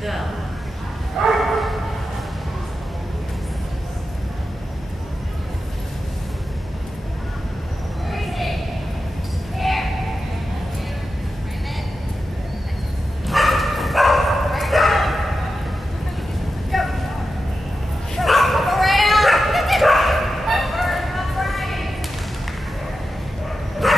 go.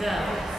go.